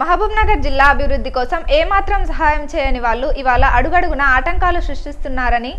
మహబూబ్నగర్ జిల్లా అభివృద్ధి కోసం ఏమాత్రం సహాయం చేయని వాళ్ళు ఇవాళ అడుగడుగున ఆటంకాలు సృష్టిస్తున్నారని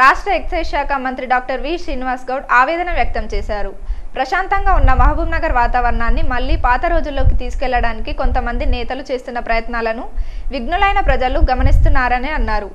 రాష్ట్ర ఎక్సైజ్ శాఖ మంత్రి డాక్టర్ వి శ్రీనివాస్ గౌడ్ ఆవేదన వ్యక్తం చేశారు. ప్రశాంతంగా ఉన్న మహబూబ్నగర్ వాతావరణాన్ని మళ్ళీ పాత రోజుల్లోకి తీసుకెళ్ళడానికి కొంతమంది నేతలు చేస్తున్న ప్రయత్నాలను విఘ్నులైన ప్రజలు గమనిస్తున్నారని అన్నారు.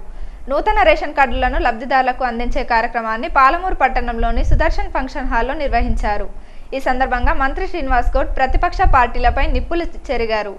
నూతన రేషన్ కార్డులను లబ్ధిదారులకు అందించే కార్యక్రమాన్ని పాలమూరు పట్టణంలోని సుదర్శన్ ఫంక్షన్ హాల్లో నిర్వహించారు. ఈ సందర్భంగా మంత్రి శ్రీనివాస్ గౌడ్ ప్రతిపక్ష పార్టీలపై నిప్పులు చెరిగారు.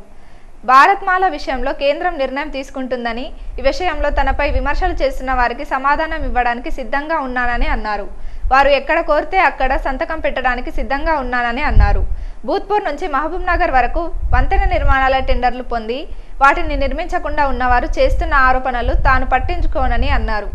భారత్మాల విషయంలో కేంద్రం నిర్ణయం తీసుకుంటుందని ఈ విషయంలో తనపై విమర్శలు చేస్తున్న వారికి సమాధానం ఇవ్వడానికి సిద్ధంగా ఉన్నానని అన్నారు. వారు ఎక్కడ కోరితే అక్కడ సంతకం పెట్టడానికి సిద్ధంగా ఉన్నానని అన్నారు. భూత్పూర్ నుంచి మహబూబ్ నగర్ వరకు వంతెన నిర్మాణాల టెండర్లు పొంది వాటిని నిర్మించకుండా ఉన్నవారు చేస్తున్న ఆరోపణలు తాను పట్టించుకోనని అన్నారు.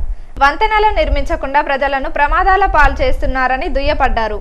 వంతెనలు నిర్మించకుండా ప్రజలను ప్రమాదాల పాలు చేస్తున్నారని దుయ్యపడ్డారు.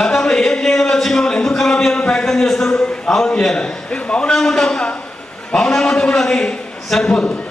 గతంలో ఏం మిమ్మల్ని ఎందుకు ప్రయత్నం చేస్తారు ఆలోచన చేయాలి. మీకు మౌనంగా ఉంటాం మౌనంగా ఉంటే కూడా అది సరిపోదు.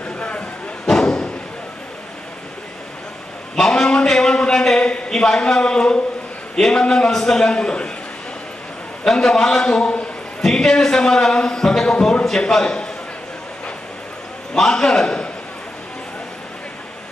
ఏమనుకుంటా అంటే ఈ వాయునాలు ఏమన్నా నడుస్తుంది అనుకుంటారు కనుక వాళ్ళకు తీటైన సమాధానం ప్రతి ఒక్క పౌరుడు చెప్పాలి. మాట్లాడాలి.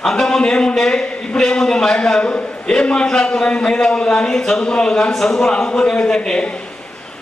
అంతకుముందు ఏముండే? ఇప్పుడు ఏముంది? మహిళలు ఏం మాట్లాడుతున్నారని? మేధావులు కానీ చదువుకున్న వాళ్ళు కానీ చదువుకున్న అనుభూతి ఏమిటంటే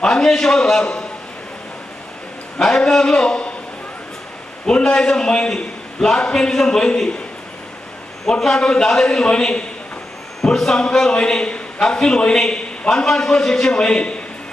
పనిచేసే వాళ్ళు రారు. మహిళల్లో గుండాయిజం పోయింది బ్లాక్ మెయిలిజం పోయింది కొట్లాటలు దాదాగిలు పోయినాయి పురుష సంపకాలు పోయినాయి కర్ఫ్యూలు పోయినాయి వన్ పాయింట్ ఫోర్ సెక్షన్ పోయినాయి.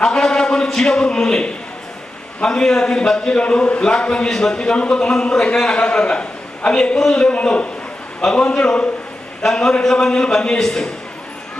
అక్కడక్కడ కొన్ని చీడపురుగులు ఉన్నాయి. మంది మీద దీన్ని బతికడు బ్లాక్ పని చేసి బతికడు కొంతమంది ఉంటారు ఎక్కడైనా అక్కడక్కడ. అవి ఎక్కువ రోజులు ఏమి ఉండవు. భగవంతుడు దాని నోరు ఎట్లా పని చేయాలి పని చేస్తాడు.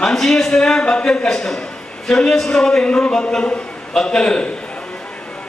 మంచి చేస్తేనే బతికేది కష్టం. చెడు చేసుకుంటే పోతే ఎన్ని రోజులు బతకలు బతకలేదు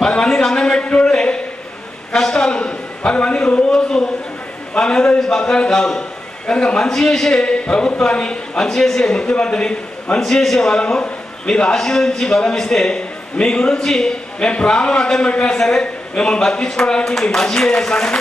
పది మందికి అన్నం పెట్టినోడే కష్టాలు. పది మందికి రోజు వాళ్ళ మీద భద్రాలు కాదు. కనుక మంచి చేసే ప్రభుత్వాన్ని మంచి చేసే ముఖ్యమంత్రిని మంచి చేసే వాళ్ళను మీరు ఆశీర్వదించి బలమిస్తే మీ గురించి మేము ప్రాణం అడ్డం పెట్టినా సరే మిమ్మల్ని బతికించుకోవడానికి మీ మంచి చేసడానికి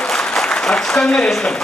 ఖచ్చితంగా చేస్తాం.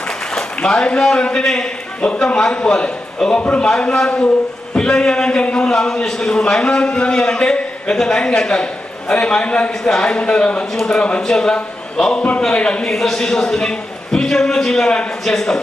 మాయనార్ అంటేనే మొత్తం మారిపోవాలి. ఒకప్పుడు మాయనార్కు పిల్లలు ఇవ్వాలంటే ఎంతమంది ముందు ఆలోచన చేసుకుంది ఇప్పుడు మాయనార్ పిల్లలు ఇవ్వాలంటే పెద్ద లైన్ కట్టాలి. అరే మా మాయనార్కి ఇస్తే హాయి ఉంటారా మంచిగా ఉంటారా మంచి వాళ్ళరా బాగుపడతారా అన్ని ఇండస్ట్రీస్ వస్తున్నాయి. ఫ్యూచర్లో జిల్లా చేస్తాం.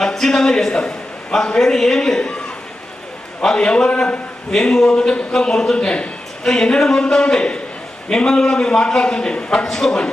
ఖచ్చితంగా చేస్తాం. మాకు వేరే ఏం లేదు. వాళ్ళు ఎవరైనా ఏం పోతుంటే కుక్కలు మొరుతుంటాయి అంటే ఎన్నైనా మొరుతూ ఉంటాయి. మిమ్మల్ని కూడా మీరు మాట్లాడుతుంటే పట్టించుకోకండి.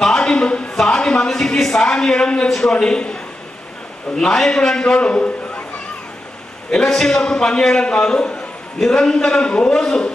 సాటి సాటి మనిషికి సాయం చేయడం నేర్చుకోండి నాయకుడు అంటోడు ఎలక్షన్లప్పుడు పనిచేయడం కాదు నిరంతరం రోజు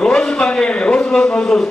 రోజు పని రోజు రోజు రోజు రోజు.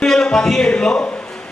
రెండు వేల పదిహేడులో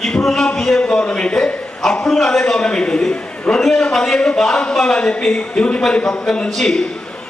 ఇప్పుడున్న బీజేపీ గవర్నమెంటే అప్పుడు కూడా అదే గవర్నమెంట్ ఉంది. రెండు వేల పదిహేడులో భారత్ బాల్ అని చెప్పి డ్యూటీపల్లి పక్క నుంచి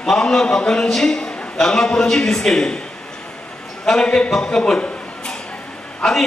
మామూలు పక్క నుంచి ధర్మపూర్ నుంచి తీసుకెళ్ళింది. కలెక్టరేట్ పక్క పోటీ అది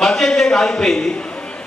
బడ్జెట్ లేక ఆగిపోయింది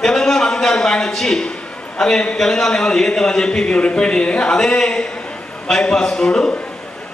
తెలంగాణ అధికారులు ఆయన వచ్చి అరే తెలంగాణ ఏమైనా చేద్దామని చెప్పి మేము రిపేర్ చేయగా అదే బైపాస్ రోడ్డు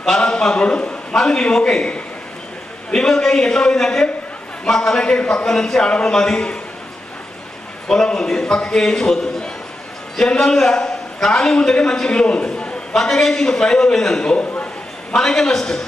భారత్ రోడ్డు మళ్ళీ మేము ఓకే. రివర్క్ అయ్యి ఎట్లా పోయిందంటే మా కలెక్టరేట్ పక్క నుంచి ఆడపడ మాది పొలం ఉంది పక్కకి వేయించి పోతుంది. జనరల్గా ఖాళీ ఉంటేనే మంచి విలువ ఉంటుంది. పక్కకి వేసి ఇంకా ఫ్లైఓవర్ పోయిందనుకో మనకే నష్టం.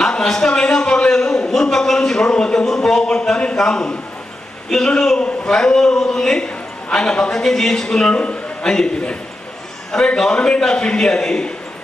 నాకు నష్టమైనా పర్లేదు ఊరు పక్క నుంచి రోడ్డు పోతే ఊరు పోగొట్టాలని నేను కాము ఇల్లుడు ఫ్లైఓవర్ పోతుంది ఆయన పక్కకే చేయించుకున్నాడు అని చెప్పినాడు. అరే గవర్నమెంట్ ఆఫ్ ఇండియాది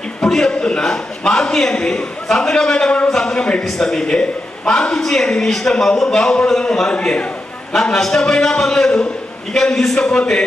ఇప్పుడు చెప్తున్నా మార్పు ఏంటి సంతకం పెట్టబడి సంతకం పెట్టిస్తాను మీకే. మార్పు నీ ఇష్టం మా ఊరు బాగుపడదు మార్పియండి నాకు నష్టపోయినా పర్లేదు ఇక్కడ తీసుకపోతే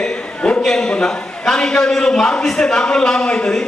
ఓకే అనుకున్నా. కానీ ఇక్కడ మీరు మార్పిస్తే నాకు కూడా లాభం అవుతుంది.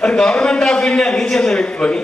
మరి గవర్నమెంట్ ఆఫ్ ఇండియా మీ చేతిలో పెట్టుకొని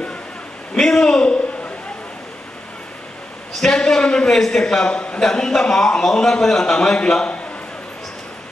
మీరు స్టేట్ గవర్నమెంట్ వేస్తే ఎట్లా? అంటే అంత మా మౌనార్ ప్రజలు అంత అమాయకుల?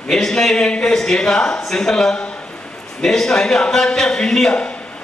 నేషనల్ హైవే అంటే స్టేటా central national highway authority of India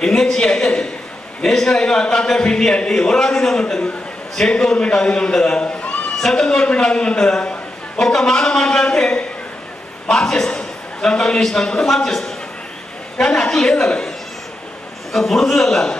NHAI అయితే అది. National highway authority of India అంటే ఎవరు ఆధీనంలో ఉంటుంది? స్టేట్ గవర్నమెంట్ ఆధీనం ఉంటుందా? సెంట్రల్ గవర్నమెంట్ ఆధీనం ఉంటుందా? ఒక్క మాట మాట్లాడితే మార్చేస్తాం సెంట్రల్ అనుకుంటే మార్చేస్తాం కానీ అట్లా లేదు అలా. ఒక బురద వెళ్ళాలి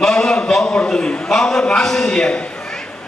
మా ఊళ్ళో బాగుపడుతుంది మా ఊళ్ళో నాశనం చేయాలి.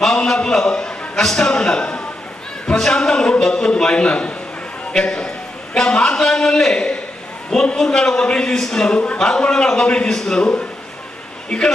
మా ఉన్నప్పుడు కష్టాలు ఉండాలి. ప్రశాంతంగా కూడా బతుకొద్దు మా ఇన్నాను ఎట్లా? ఇక మాట్లాడిన వాళ్ళే భూత్పూర్ కాడ ఒక బ్రిడ్జ్ తీసుకున్నారు పాల్గొండ కాడ ఒక బ్రిడ్జ్ తీసుకున్నారు. ఇక్కడ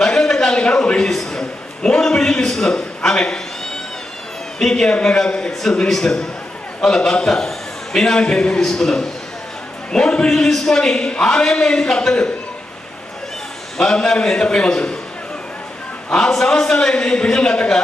భగవంత కాలనీ కాడ ఒక బ్రిడ్జ్ తీసుకున్నారు. మూడు బ్రిడ్జ్లు తీసుకున్నారు. ఆమె పీకేఆర్ నగర్ ఎక్స్ మినిస్టర్ వాళ్ళ భర్త బినామీ పేరు తీసుకున్నారు. మూడు బిడ్డలు తీసుకొని ఆరేళ్ళు కట్టలేదు. వారి ఎంత ప్రేమ చూడు ఆరు సంవత్సరాలు అయింది బిడ్డలు కట్టక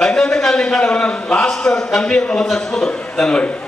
భగవంత కాలనీ కాడ ఎవరైనా లాస్ట్ కంపెనీ చచ్చిపోతాం దాన్ని బట్టి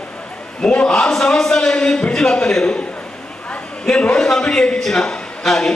మూ ఆరు సంవత్సరాలు అయింది బ్రిడ్జిలు కట్టలేరు నేను రోడ్డు కంప్లీట్ చేయించిన కానీ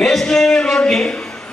నేషనల్ హైవే రోడ్ని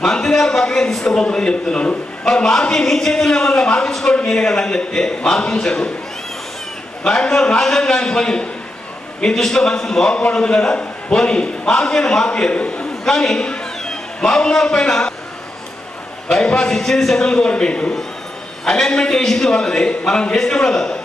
మంత్రి గారు పక్కనే తీసుకుపోతుందని చెప్తున్నాడు. మరి మార్పి మీ చేతుల్లో ఏమన్నా మార్పించుకోండి మీరే కదా అని చెప్తే మార్పించరు. బయట రాజధాని కానీ పోయి మీ దృష్టిలో మనిషిని బాగుపడదు కదా పోని మార్పేది మార్పేయరు కానీ మామూలు పైన బైపాస్ ఇచ్చేది సెంట్రల్ గవర్నమెంట్. అలైన్మెంట్ వేసింది వాళ్ళదే. మనం చేస్తే కూడా కదా.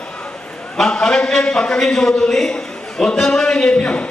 మా కలెక్టరేట్ నుంచి పోతుంది. వద్దని కూడా నేను చెప్పినాం.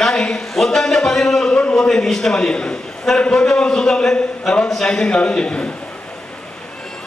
కానీ వద్దంటే పదిహేను వందల కోట్లు పోతాయి నీ ఇష్టం అని చెప్పాను. సరే పోతే మనం చూద్దాంలే. తర్వాత శాంక్షన్ కావాలని చెప్పాను.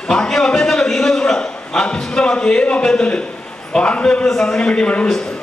మాకేం అభ్యంతరం లేదు. ఈ రోజు కూడా మార్పించుకుంటే మాకు ఏం అభ్యంతరం లేదు. బాండ్ పేపర్ సంతకం పెట్టి ఇవ్వడం కూడా ఇస్తాం.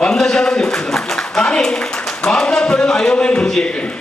వంద శాతం చెప్తున్నాం. కానీ బాబునాథ్ ప్రజలు అయోమయం గురి చేయకండి.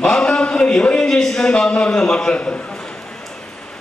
బాబునాథ్ ఎవరు ఏం చేసిందని బాబునాథ్ మీద మాట్లాడతారు.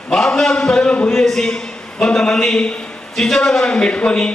బాబునాథ్ ప్రజలను గురి చేసి కొంతమంది చిచ్చరగాలను పెట్టుకొని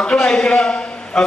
అక్కడ ఇక్కడ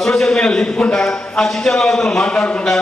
సోషల్ మీడియా లిప్పుకుంటా ఆ చిచ్చరగాలతో మాట్లాడుకుంటా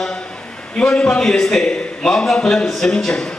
ఇవన్నీ పనులు చేస్తే బాబునాథ్ ప్రజలు శ్రమించండి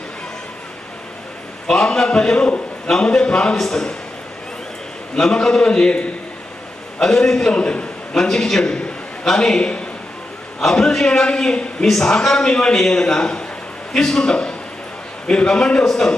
బాబునాథ్ ప్రజలు నమ్మితే ప్రాణం ఇస్తారు. నమ్మకంతో చేయండి అదే రీతిలో ఉంటుంది. మంచికి చెడు. కానీ అభివృద్ధి చేయడానికి మీ సహకారం ఇవ్వండి ఏదైనా తీసుకుంటాం. మీరు రమ్మంటే వస్తాం.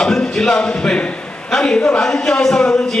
అభివృద్ధి జిల్లా అభివృద్ధి పైన. కానీ ఏదో రాజకీయ అవసరాల గురించి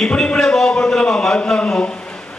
ఇప్పుడిప్పుడే బాగుపడుతున్న మా మరణను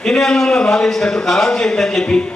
తినే అన్నంలో రాలేసినట్టు ఖరాబ్ చేయొద్దని చెప్పి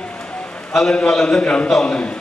అలాంటి వాళ్ళందరికీ అడుగుతా ఉన్నాను.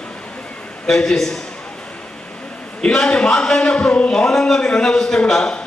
దయచేసి. ఇలాంటి మాట్లాడినప్పుడు మౌనంగా మీరు అన్న చూస్తే కూడా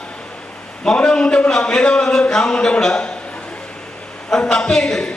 మౌనం ఉంటే కూడా మేధావులందరూ కాము ఉంటే కూడా అది తప్పే కదా.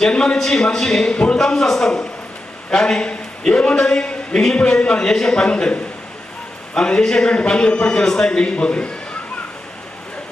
జన్మనిచ్చి మనిషిని పుడతాం వస్తాం కానీ ఏముంటది? మిగిలిపోయేది మనం చేసే పని ఉంటుంది. మనం చేసేటువంటి పనులు ఎప్పటికీ వస్తాయి మిగిలిపోతాయి.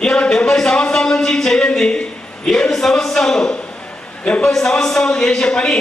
ఈయన డెబ్బై సంవత్సరాల నుంచి చేయండి. ఏడు సంవత్సరాలు డెబ్బై సంవత్సరాలు చేసే పని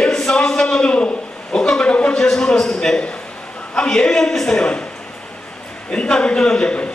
ఏడు సంవత్సరాలు నువ్వు ఒక్కొక్కటి ఒక్కొక్కటి చేసుకుంటూ వస్తుంటే అవి ఏమి అనిపిస్తాయి ఏమని ఎంత విడ్డూరం చెప్పండి.